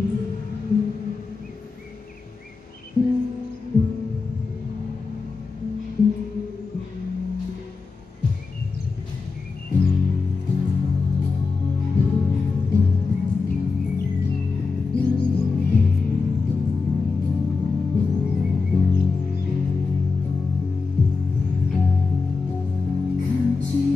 Mm-hmm.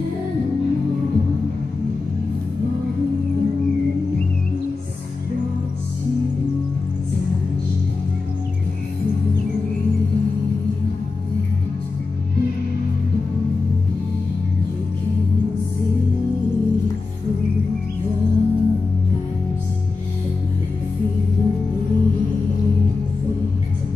Yeah.